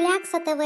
Клякса ТВ.